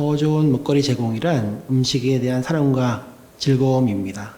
더 좋은 먹거리 제공이란 음식에 대한 사랑과 즐거움입니다.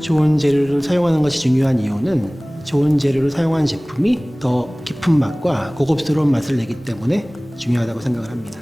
좋은 재료를 사용하는 것이 중요한 이유는 좋은 재료를 사용한 제품이 더 깊은 맛과 고급스러운 맛을 내기 때문에 중요하다고 생각을 합니다.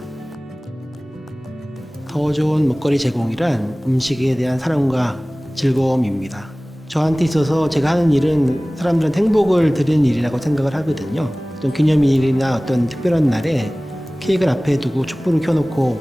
더 좋은 먹거리 제공이란 음식에 대한 사랑과 즐거움입니다. 저한테 있어서 제가 하는 일은 사람들한테 행복을 드리는 일이라고 생각을 하거든요. 어떤 기념일이나 어떤 특별한 날에 케이크를 앞에 두고 촛불을 켜놓고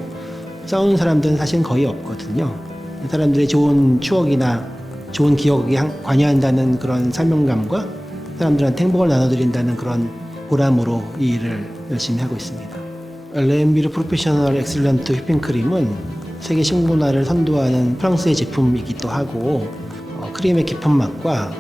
싸우는 사람들은 사실 거의 없거든요. 사람들의 좋은 추억이나 좋은 기억에 한- 관여한다는 그런 사명감과 사람들한테 행복을 나눠드린다는 그런 보람으로 이 일을 열심히 하고 있습니다. 렘비르 프로페셔널 엑셀런트 휘핑크림은 세계 식문화를 선도하는 프랑스의 제품이기도 하고 어, 크림의 깊은 맛과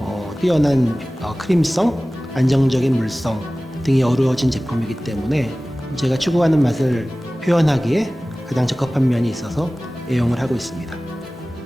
어, 뛰어난 어, 크림성, 안정적인 물성 등이 어우러진 제품이기 때문에 제가 추구하는 맛을 표현하기에 가장 적합한 면이 있어서 애용을 하고 있습니다.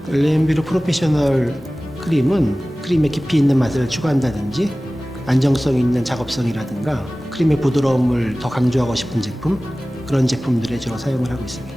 렘비르 프로페셔널 크림은 크림의 깊이 있는 맛을 추구한다든지 안정성 있는 작업성이라든가 크림의 부드러움을 더 강조하고 싶은 제품 그런 제품들에 주로 사용을 하고 있습니다.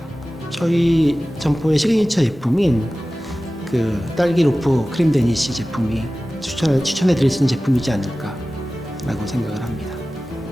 저희 점포의 시그니처 제품인 그 딸기 로프 크림 데니시 제품이 추천 추천해 드릴 수 있는 제품이지 않을까라고 생각을 합니다.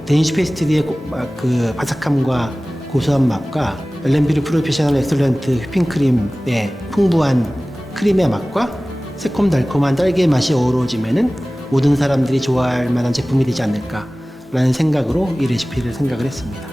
데니시 페스트리의 고- 아, 그 바삭함과 고소한 맛과 엘렌비르 프로페셔널 엑셀런트 휘핑 크림의 풍부한 크림의 맛과 새콤달콤한 딸기의 맛이 어우러지면은 모든 사람들이 좋아할 만한 제품이 되지 않을까라는 생각으로 이 레시피를 생각을 했습니다.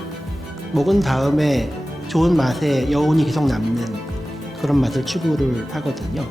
먹은 다음에 좋은 맛에 여운이 계속 남는 그런 맛을 추구를 하거든요.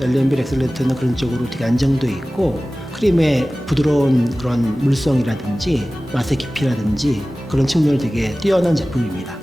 엘렌빌 엑셀렌트는 그런 쪽으로 되게 안정돼 있고 크림의 부드러운 그런 물성이라든지 맛의 깊이라든지 그런 측면을 되게 뛰어난 제품입니다.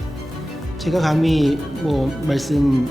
제가 감히 뭐 말씀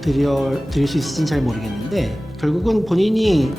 드려 드릴 수 있을지는 잘 모르겠는데 결국은 본인이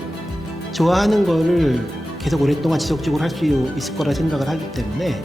좋아하는 거를 계속 오랫동안 지속적으로 할 수 있을 거라 생각을 하기 때문에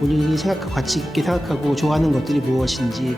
본인이 생각 가치 있게 생각하고 좋아하는 것들이 무엇인지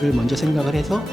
를 먼저 생각을 해서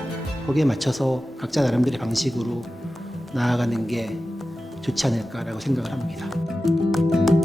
거기에 맞춰서 각자 나름대로의 방식으로 나아가는 게 좋지 않을까라고 생각을 합니다.